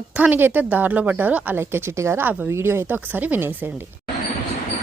మొత్తానికి అయితే దారిలో పడ్డారు ఆ లెక్క చిట్టి గారు. ఆ వీడియో అయితే ఒకసారి వినేసేయండి.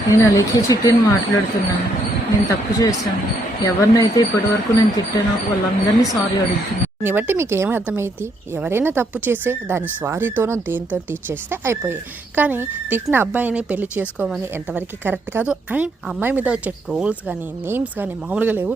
నేను ఆ లెక్క చిట్టిని మాట్లాడుతున్నాను. నేను తప్పు చేశాను. ఎవరినైతే ఇప్పటి వరకు నేను తిట్టానో వాళ్ళందరినీ సారీ అడుగుతున్నాను. దీన్ని బట్టి మీకు ఏమి అర్థమైంది ఎవరైనా తప్పు చేస్తే దాని స్వారీతోనో దేనితో తీర్చేస్తే అయిపోయాయి కానీ తిట్టిన అబ్బాయిని పెళ్ళి చేసుకోమని ఎంతవరకు కరెక్ట్ కాదు. అండ్ అమ్మాయి మీద వచ్చే ట్రోల్స్ కానీ నేమ్స్ కానీ మామూలుగా లేవు.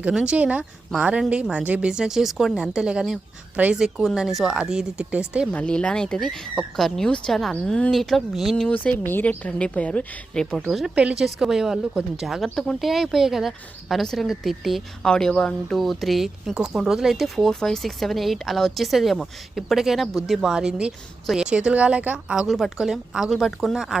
ఇక నుంచి అయినా మారండి మంచి బిజినెస్ చేసుకోండి అంతేలే కానీ ప్రైస్ ఎక్కువ ఉందని సో అది ఇది తిట్టేస్తే మళ్ళీ ఇలానే అవుతుంది ఒక్క న్యూస్ ఛానల్ అన్నిట్లో మీ న్యూసే మీరే ట్రెండ్ అయిపోయారు. రేపటి రోజున పెళ్ళి చేసుకోబోయే వాళ్ళు కొంచెం జాగ్రత్తగా ఉంటే అయిపోయాయి కదా. అనవసరంగా తిట్టి ఆడియో వన్ టూ త్రీ ఇంకొక కొన్ని రోజులు అయితే four five six seven eight అలా వచ్చేసేదేమో. ఇప్పటికైనా బుద్ధి మారింది. సో చేతులు కాలేక ఆకులు పట్టుకోలేం. ఆకులు పట్టుకున్న ఆ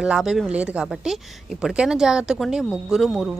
లాభం ఏమి లేదు కాబట్టి ఇప్పటికైనా జాగ్రత్తగా ఉండి ముగ్గురు మూడు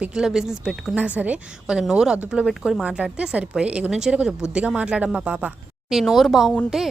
పిక్కిల బిజినెస్ పెట్టుకున్నా సరే కొంచెం నోరు అదుపులో పెట్టుకొని మాట్లాడితే సరిపోయి. ఇక నుంచి కొంచెం బుద్ధిగా మాట్లాడమ్మా పాప. నీ నోరు బాగుంటే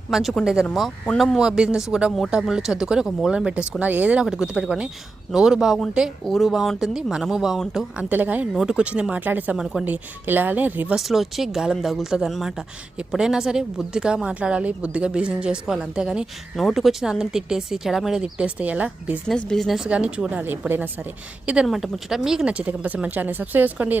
మంచుకుండేదనమో? ఉన్న బిజినెస్ కూడా మూటా చదువుకొని ఒక మూలను పెట్టేసుకున్నారు ఏదైనా ఒకటి గుర్తుపెట్టుకొని నోరు బాగుంటే ఊరు బాగుంటుంది మనము బాగుంటాం అంతేలే కానీ నోటుకొచ్చింది మాట్లాడేసాం అనుకోండి ఇలానే రివర్స్లో వచ్చి గాలం తగులుతుంది అనమాట ఎప్పుడైనా సరే బుద్ధిగా మాట్లాడాలి బుద్ధిగా బిజినెస్ చేసుకోవాలి అంతేగాని నోటుకొచ్చిన అందరిని తిట్టేసి చెడమేడ తిట్టేస్తే ఎలా? బిజినెస్ బిజినెస్ కానీ చూడాలి ఎప్పుడైనా సరే. ఇదనమాట ముచ్చట. మీకు నచ్చితే కంపల్సరీ మన ఛానల్ సబ్స్క్రైబ్ చేసుకోండి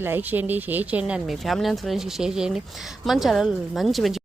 లైక్ చేయండి షేర్ చేయండి అండ్ మీ ఫ్యామిలీ అండ్ ఫ్రెండ్స్కి షేర్ చేయండి. మన ఛానల్ మంచి మంచి